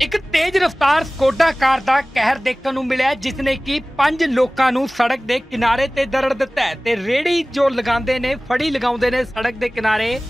ਇੱਕ ਤੇਜ਼ ਰਫ਼ਤਾਰ ਸਕੋਡਾ ਕਾਰ ਦਾ ਕਹਿਰ ਦੇਖਣ ਨੂੰ ਮਿਲਿਆ, ਜਿਸ ਨੇ ਕਿ ਪੰਜ ਲੋਕਾਂ ਨੂੰ ਸੜਕ ਦੇ ਕਿਨਾਰੇ ਤੇ ਦਰੜ ਦਿੱਤਾ ਹੈ ਤੇ ਰੇੜੀ ਜੋ ਲਗਾਉਂਦੇ ਨੇ, ਫੜੀ ਲਗਾਉਂਦੇ ਨੇ ਸੜਕ ਦੇ ਕਿਨਾਰੇ,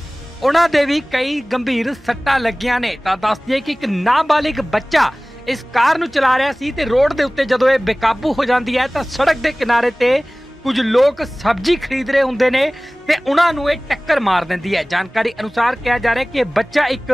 ਉਹਨਾਂ ਦੇ ਵੀ ਕਈ ਗੰਭੀਰ ਸੱਟਾਂ ਲੱਗੀਆਂ ਨੇ। ਤਾਂ ਦੱਸ ਦਈਏ ਕਿ ਇੱਕ ਨਾਬਾਲਿਗ ਬੱਚਾ ਇਸ ਕਾਰ ਨੂੰ ਚਲਾ ਰਿਹਾ ਸੀ ਤੇ ਰੋਡ ਦੇ ਉੱਤੇ ਜਦੋਂ ਇਹ ਬੇਕਾਬੂ ਹੋ ਜਾਂਦੀ ਹੈ, ਤਾਂ ਸੜਕ ਦੇ ਕਿਨਾਰੇ ਤੇ ਕੁਝ ਲੋਕ ਸਬਜ਼ੀ ਖਰੀਦ ਰਹੇ ਹੁੰਦੇ ਨੇ ਤੇ ਉਹਨਾਂ ਨੂੰ ਇਹ ਟੱਕਰ ਮਾਰ ਦਿੰਦੀ ਹੈ। ਜਾਣਕਾਰੀ ਅਨੁਸਾਰ ਕਿਹਾ ਜਾ ਰਿਹਾ ਕਿ ਇਹ ਬੱਚਾ ਇੱਕ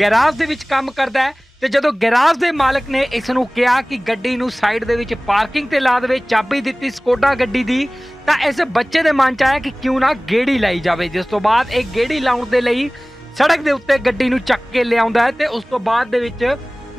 ਗੈਰਾਜ ਦੇ ਵਿੱਚ ਕੰਮ ਕਰਦਾ ਹੈ। ਤੇ ਜਦੋਂ ਗੈਰਾਜ ਦੇ ਮਾਲਕ ਨੇ ਇਸ ਨੂੰ ਕਿਹਾ ਕਿ ਗੱਡੀ ਨੂੰ ਸਾਈਡ ਦੇ ਵਿੱਚ ਪਾਰਕਿੰਗ ਤੇ ਲਾ ਦੇਵੇ, ਚਾਬੀ ਦਿੱਤੀ, ਸਕੋਡਾ ਗੱਡੀ ਦੀ, ਤਾਂ ਇਸ ਬੱਚੇ ਦੇ ਮਨ ਚ ਆਇਆ ਕਿ ਕਿਉਂ ਨਾ ਗੇੜੀ ਲਾਈ ਜਾਵੇ। ਜਿਸ ਤੋਂ ਬਾਅਦ ਇਹ ਗੇੜੀ ਲਾਉਣ ਦੇ ਲਈ ਸੜਕ ਦੇ ਉੱਤੇ ਗੱਡੀ ਨੂੰ ਚੱਕ ਕੇ ਲਿਆਉਂਦਾ ਹੈ ਤੇ ਉਸ ਤੋਂ ਬਾਅਦ ਦੇ ਵਿੱਚ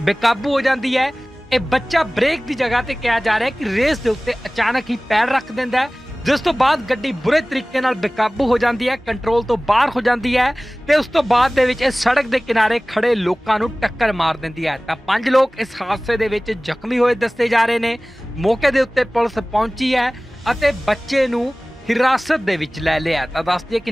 ਬੇਕਾਬੂ ਹੋ ਜਾਂਦੀ ਹੈ। ਇਹ ਬੱਚਾ ਬ੍ਰੇਕ ਦੀ ਜਗ੍ਹਾ ਤੇ ਕਿਹਾ ਜਾ ਰਿਹਾ ਕਿ ਰੇਸ ਦੇ ਉੱਤੇ ਅਚਾਨਕ ਹੀ ਪੈਰ ਰੱਖ ਦਿੰਦਾ ਹੈ। ਜਿਸ ਤੋਂ ਬਾਅਦ ਗੱਡੀ ਬੁਰੇ ਤਰੀਕੇ ਨਾਲ ਬੇਕਾਬੂ ਹੋ ਜਾਂਦੀ ਹੈ ਕੰਟਰੋਲ ਤੋਂ ਬਾਹਰ ਹੋ ਜਾਂਦੀ ਹੈ ਤੇ ਉਸ ਤੋਂ ਬਾਅਦ ਦੇ ਵਿੱਚ ਇਹ ਸੜਕ ਦੇ ਕਿਨਾਰੇ ਖੜੇ ਲੋਕਾਂ ਨੂੰ ਟੱਕਰ ਮਾਰ ਦਿੰਦੀ ਹੈ। ਤਾਂ ਪੰਜ ਲੋਕ ਇਸ ਹਾਦਸੇ ਦੇ ਵਿੱਚ ਜ਼ਖਮੀ ਹੋਏ ਦੱਸੇ ਜਾ ਰਹੇ ਨੇ। ਮੌਕੇ ਦੇ ਉੱਤੇ ਪੁਲਿਸ ਪਹੁੰਚੀ ਹੈ ਅਤੇ ਬੱਚੇ ਨੂੰ ਹਿਰਾਸਤ ਦੇ ਵਿੱਚ ਲੈ ਲਿਆ ਤਾਂ ਦੱਸ ਦਈਏ ਕਿ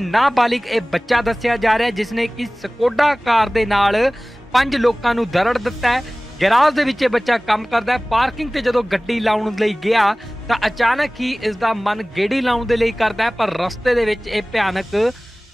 ਨਾਬਾਲਿਗ ਇਹ ਬੱਚਾ ਦੱਸਿਆ ਜਾ ਰਿਹਾ ਹੈ, ਜਿਸ ਨੇ ਕਿ ਸਕੋਡਾ ਕਾਰ ਦੇ ਨਾਲ ਪੰਜ ਲੋਕਾਂ ਨੂੰ ਦਰੜ ਦਿੱਤਾ ਹੈ। ਗੈਰਾਜ ਦੇ ਵਿੱਚ ਇਹ ਬੱਚਾ ਕੰਮ ਕਰਦਾ ਹੈ। ਪਾਰਕਿੰਗ ਤੇ ਜਦੋਂ ਗੱਡੀ ਲਾਉਣ ਲਈ ਗਿਆ ਤਾਂ ਅਚਾਨਕ ਹੀ ਇਸ ਦਾ ਮਨ ਗੇੜੀ ਲਾਉਣ ਦੇ ਲਈ ਕਰਦਾ ਹੈ, ਪਰ ਰਸਤੇ ਦੇ ਵਿੱਚ ਇਹ ਭਿਆਨਕ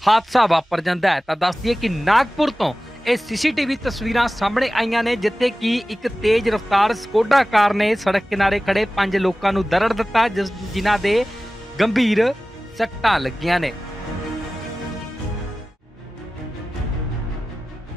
ਹਾਦਸਾ ਵਾਪਰ ਜਾਂਦਾ ਹੈ। ਤਾਂ ਦੱਸਦੀਏ ਕਿ ਨਾਗਪੁਰ ਤੋਂ ਇਹ ਸੀਸੀਟੀਵੀ ਤਸਵੀਰਾਂ ਸਾਹਮਣੇ ਆਈਆਂ ਨੇ, ਜਿੱਥੇ ਕਿ ਇੱਕ ਤੇਜ਼ ਰਫ਼ਤਾਰ ਸਕੋਡਾ ਕਾਰ ਨੇ ਸੜਕ ਕਿਨਾਰੇ ਖੜੇ ਪੰਜ ਲੋਕਾਂ ਨੂੰ ਦਰੜ ਦਿੱਤਾ, ਜਿਸ ਜਿਨ੍ਹਾਂ ਦੇ ਗੰਭੀਰ ਸੱਟਾਂ ਲੱਗੀਆਂ ਨੇ।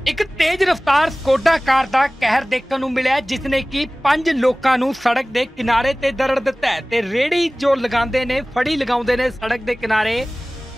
ਇੱਕ ਤੇਜ਼ ਰਫ਼ਤਾਰ ਸਕੋਡਾ ਕਾਰ ਦਾ ਕਹਿਰ ਦੇਖਣ ਨੂੰ ਮਿਲਿਆ ਜਿਸ ਨੇ ਕਿ ਪੰਜ ਲੋਕਾਂ ਨੂੰ ਸੜਕ ਦੇ ਕਿਨਾਰੇ ਤੇ ਦਰੜ ਦਿੱਤਾ ਹੈ ਤੇ ਰੇੜੀ ਜੋ ਲਗਾਉਂਦੇ ਨੇ, ਫੜੀ ਲਗਾਉਂਦੇ ਨੇ ਸੜਕ ਦੇ ਕਿਨਾਰੇ,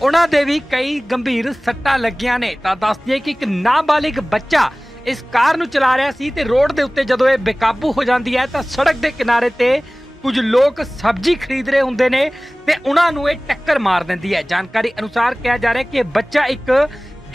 ਉਹਨਾਂ ਦੇ ਵੀ ਕਈ ਗੰਭੀਰ ਸੱਟਾਂ ਲੱਗੀਆਂ ਨੇ। ਤਾਂ ਦੱਸ ਦਈਏ ਕਿ ਇੱਕ ਨਾਬਾਲਿਗ ਬੱਚਾ ਇਸ ਕਾਰ ਨੂੰ ਚਲਾ ਰਿਹਾ ਸੀ ਤੇ ਰੋਡ ਦੇ ਉੱਤੇ ਜਦੋਂ ਇਹ ਬੇਕਾਬੂ ਹੋ ਜਾਂਦੀ ਹੈ, ਤਾਂ ਸੜਕ ਦੇ ਕਿਨਾਰੇ ਤੇ ਕੁਝ ਲੋਕ ਸਬਜ਼ੀ ਖਰੀਦ ਰਹੇ ਹੁੰਦੇ ਨੇ ਤੇ ਉਹਨਾਂ ਨੂੰ ਇਹ ਟੱਕਰ ਮਾਰ ਦਿੰਦੀ ਹੈ। ਜਾਣਕਾਰੀ ਅਨੁਸਾਰ ਕਿਹਾ ਜਾ ਰਿਹਾ ਕਿ ਇਹ ਬੱਚਾ ਇੱਕ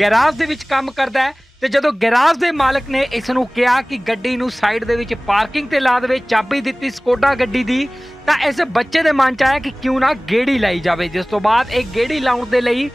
ਗੈਰਾਜ ਦੇ ਵਿੱਚ ਕੰਮ ਕਰਦਾ ਹੈ। ਤੇ ਜਦੋਂ ਗੈਰਾਜ ਦੇ ਮਾਲਕ ਨੇ ਇਸ ਨੂੰ ਕਿਹਾ ਕਿ ਗੱਡੀ ਨੂੰ ਸਾਈਡ ਦੇ ਵਿੱਚ ਪਾਰਕਿੰਗ ਤੇ ਲਾ ਦੇਵੇ, ਚਾਬੀ ਦਿੱਤੀ ਸਕੋਡਾ ਗੱਡੀ ਦੀ, ਤਾਂ ਇਸ ਬੱਚੇ ਦੇ ਮਨ ਚ ਆਇਆ ਕਿ ਕਿਉਂ ਨਾ ਗੇੜੀ ਲਾਈ ਜਾਵੇ। ਜਿਸ ਤੋਂ ਬਾਅਦ ਇਹ ਗੇੜੀ ਲਾਉਣ ਦੇ ਲਈ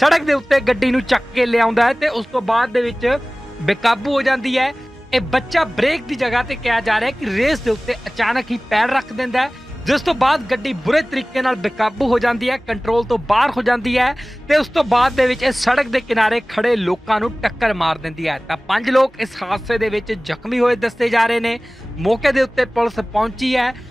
ਸੜਕ ਦੇ ਉੱਤੇ ਗੱਡੀ ਨੂੰ ਚੱਕ ਕੇ ਲਿਆਉਂਦਾ ਹੈ ਤੇ ਉਸ ਤੋਂ ਬਾਅਦ ਦੇ ਵਿੱਚ ਬੇਕਾਬੂ ਹੋ ਜਾਂਦੀ ਹੈ। ਇਹ ਬੱਚਾ ਬ੍ਰੇਕ ਦੀ ਜਗ੍ਹਾ ਤੇ ਕਿਹਾ ਜਾ ਰਿਹਾ ਕਿ ਰੇਸ ਦੇ ਉੱਤੇ ਅਚਾਨਕ ਹੀ ਪੈਰ ਰੱਖ ਦਿੰਦਾ ਹੈ। ਜਿਸ ਤੋਂ ਬਾਅਦ ਗੱਡੀ ਬੁਰੇ ਤਰੀਕੇ ਨਾਲ ਬੇਕਾਬੂ ਹੋ ਜਾਂਦੀ ਹੈ ਕੰਟਰੋਲ ਤੋਂ ਬਾਹਰ ਹੋ ਜਾਂਦੀ ਹੈ ਤੇ ਉਸ ਤੋਂ ਬਾਅਦ ਦੇ ਵਿੱਚ ਇਹ ਸੜਕ ਦੇ ਕਿਨਾਰੇ ਖੜੇ ਲੋਕਾਂ ਨੂੰ ਟੱਕਰ ਮਾਰ ਦਿੰਦੀ ਹੈ। ਤਾਂ ਪੰਜ ਲੋਕ ਇਸ ਹਾਦਸੇ ਦੇ ਵਿੱਚ ਜ਼ਖਮੀ ਹੋਏ ਦੱਸੇ ਜਾ ਰਹੇ ਨੇ। ਮੌਕੇ ਦੇ ਉੱਤੇ ਪੁਲਿਸ ਪਹੁੰਚੀ ਹੈ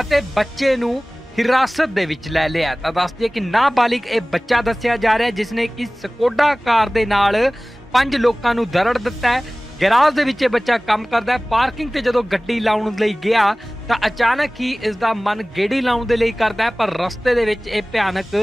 ਅਤੇ ਬੱਚੇ ਨੂੰ ਹਿਰਾਸਤ ਦੇ ਵਿੱਚ ਲੈ ਲਿਆ ਤਾਂ ਦੱਸਦੀ ਹੈ ਕਿ ਨਾਬਾਲਿਗ ਇਹ ਬੱਚਾ ਦੱਸਿਆ ਜਾ ਰਿਹਾ ਜਿਸ ਨੇ ਕਿ ਸਕੋਡਾ ਕਾਰ ਦੇ ਨਾਲ ਪੰਜ ਲੋਕਾਂ ਨੂੰ ਦਰੜ ਦਿੱਤਾ ਹੈ। ਗੈਰਾਜ ਦੇ ਵਿੱਚ ਇਹ ਬੱਚਾ ਕੰਮ ਕਰਦਾ ਹੈ। ਪਾਰਕਿੰਗ ਤੇ ਜਦੋਂ ਗੱਡੀ ਲਾਉਣ ਲਈ ਗਿਆ ਤਾਂ ਅਚਾਨਕ ਹੀ ਇਸ ਦਾ ਮਨ ਗੇੜੀ ਲਾਉਣ ਦੇ ਲਈ ਕਰਦਾ ਹੈ, ਪਰ ਰਸਤੇ ਦੇ ਵਿੱਚ ਇਹ ਭਿਆਨਕ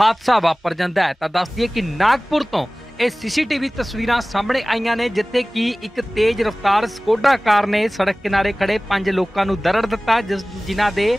ਹਾਦਸਾ ਵਾਪਰ ਜਾਂਦਾ ਹੈ। ਤਾਂ ਦੱਸ ਦਈਏ ਕਿ ਨਾਗਪੁਰ ਤੋਂ ਇਹ ਸੀਸੀਟੀਵੀ ਤਸਵੀਰਾਂ ਸਾਹਮਣੇ ਆਈਆਂ ਨੇ, ਜਿੱਥੇ ਕਿ ਇੱਕ ਤੇਜ਼ ਰਫ਼ਤਾਰ ਸਕੋਡਾ ਕਾਰ ਨੇ ਸੜਕ ਕਿਨਾਰੇ ਖੜੇ ਪੰਜ ਲੋਕਾਂ ਨੂੰ ਦਰੜ ਦਿੱਤਾ, ਜਿਸ ਜਿਨ੍ਹਾਂ ਦੇ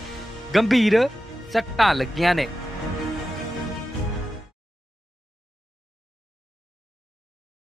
ਗੰਭੀਰ ਸੱਟਾਂ ਲੱਗੀਆਂ ਨੇ।